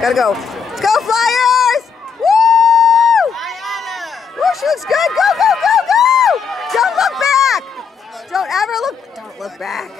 Gotta go. Let's go, Flyers! Woo! Woo, she looks good. Go, go, go, go! Don't look back! Don't ever look. Don't look back.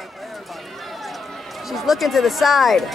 She's looking to the side. You're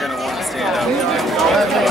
gonna want to stand up.